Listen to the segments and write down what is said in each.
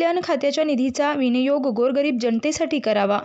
कल्याण खात्याच्या निधीचा विनियोग गोरगरीब जनतेसाठी करावा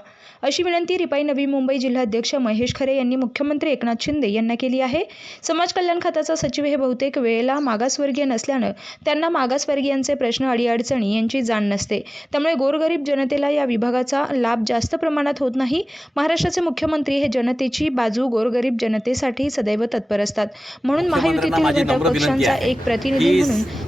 अशी विनंती रिपाई नवी मुंबई जिल्हाध्यक्ष महेश खरे यांनी मुख्यमंत्री एकनाथ शिंदे यांना केली आहे. समाज कल्याण खात्याचा सचिव हे बहुतेक वेळेला मागासवर्गीय नसल्यानं त्यांना मागासवर्गीयांचे प्रश्न अडीअडचणी यांची जाण नसते. त्यामुळे गोरगरीब जनतेला या विभागाचा लाभ जास्त प्रमाणात होत नाही. महाराष्ट्राचे मुख्यमंत्री हे जनतेची बाजू गोरगरीब जनतेसाठी सदैव तत्पर असतात. म्हणून महायुतीतील घटक पक्षांचा एक प्रतिनिधी म्हणून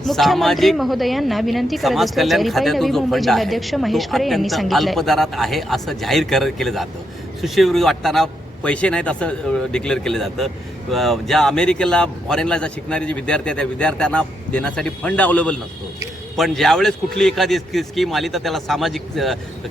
मुख्यमंत्री महोदयांना विनंती करत असल्याचं रिपाई जो फंड आहे तो अत्यंत अल्पदरात आहे असं जाहीर कर केलं जातं. सुशिवृत्ती वाटताना पैसे नाहीत असं डिक्लेअर केलं जातं. ज्या अमेरिकेला फॉरेनला ज्या शिकणारे जे विद्यार्थी आहेत त्या विद्यार्थ्यांना देण्यासाठी फंड अवेलेबल नसतो. पण ज्यावेळेस कुठली एखादी स्की स्कीम आली तर त्याला सामाजिक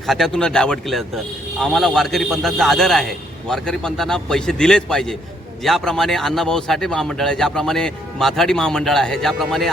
खात्यातूनच डायवर्ट केलं जातं. आम्हाला वारकरी पंथांचा आदर आहे. वारकरी पंथांना पैसे दिलेच पाहिजे. ज्याप्रमाणे अण्णाभाऊ साठे महामंडळ आहे ज्याप्रमाणे माथाडी महामंडळ आहे ज्याप्रमाणे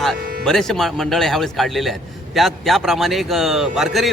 बरेचसे मंडळ ह्यावेळेस काढलेले आहेत. त्या त्याप्रमाणे एक वारकरी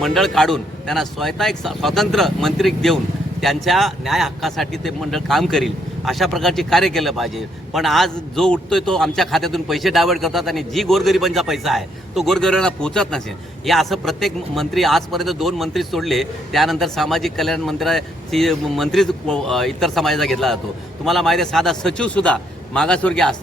मंडळ काढून त्यांना स्वतः एक स्वतंत्र मंत्री देऊन त्यांच्या न्याय हक्कासाठी ते मंडळ काम करील. अशा प्रकारचे कार्य केलं पाहिजे. पण आज जो उठतोय तो आमच्या खात्यातून पैसे डायवर्ट करतात आणि जी गोरगरिबांचा पैसा आहे तो गोरगरिबांना पोहोचत नसेल. हे असं प्रत्येक मंत्री आजपर्यंत दोन मंत्री सोडले त्यानंतर सामाजिक कल्याण मंत्र्याची मंत्रीच इतर समाजाचा घेतला जातो. तुम्हाला माहिती आहे साधा सचिवसुद्धा मागासवर्गीय अस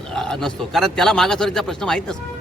नसतो. कारण त्याला मागासवर्गीचा प्रश्न माहीत नसतो.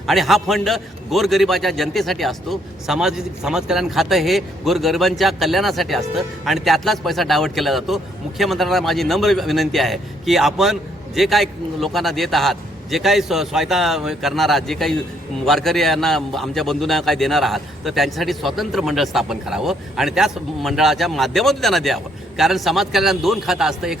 आणि हा फंड गोरगरिबाच्या जनतेसाठी असतो समाज समाज कल्याण खातं हे गोरगरिबांच्या कल्याणासाठी असतं आणि त्यातलाच पैसा डायवर्ट केला जातो. मुख्यमंत्र्यांना माझी नम्र विनंती आहे की आपण जे काय लोकांना देत आहात जे काही स्व स्वायता करणार आहात जे काही वारकरी यांना आमच्या बंधूंना काही देणार आहात तर त्यांच्यासाठी स्वतंत्र मंडळ स्थापन करावं आणि त्याच मंडळाच्या माध्यमातून त्यांना द्यावं. कारण समाज कल्याण दोन खातं असतं एक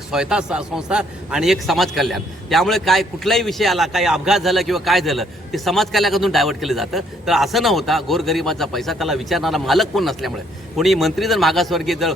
स्वयंता स- संस्था आणि एक समाज कल्याण. त्यामुळे काय कुठलाही विषय आला काही अपघात झाला किंवा काय झालं ते समाज कल्याणकडून डायव्हर्ट केलं जातं. तर असं न होता गोरगरिबाचा पैसा त्याला विचारणारा मालक कोण नसल्यामुळे. कोणी मंत्री जर मागासवर्गीय जर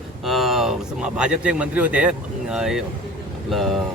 भाजपचे एक मंत्री होते आपलं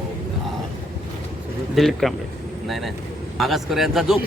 दिलीप कांबळे. नाही नाही. मागासकऱ्यांचा जो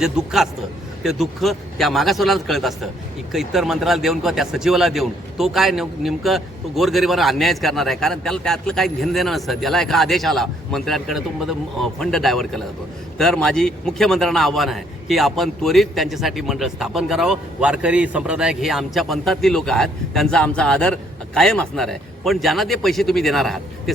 जे दुःख असतं ते दुःख त्या मागासवर्गालाच कळत असतं. इक इतर मंत्र्याला देऊन किंवा त्या सचिवाला देऊन तो काय नेम- नेमकं तो गोरगरिबांना अन्यायच करणार आहे? कारण त्याला त्यातलं काही घेणं देणं नसतं. त्याला एका आदेश आला. मंत्र्यांकडे तो फंड डायव्हर्ट केला जातो. तर माझी मुख्यमंत्र्यांना आव्हान आहे की आपण त्वरित त्यांच्यासाठी मंडळ स्थापन करावं. वारकरी संप्रदायक हे आमच्या पंथातली लोक आहेत. त्यांचा आमचा आदर कायम असणार आहे. पण ज्यांना ते पैसे तुम्ही देणार आहात ते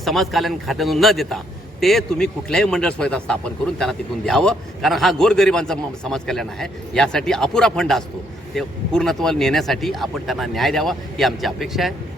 समाज कल्याण खात्यातून न देता ते तुम्ही कुठल्याही मंडळ स्वतः स्थापन करून त्यांना तिथून द्यावं. कारण हा गोरगरिबांचा म- समाज कल्याण आहे. यासाठी अपुरा फंड असतो. ते पूर्णत्व नेण्यासाठी आपण त्यांना न्याय द्यावा ही आमची अपेक्षा आहे.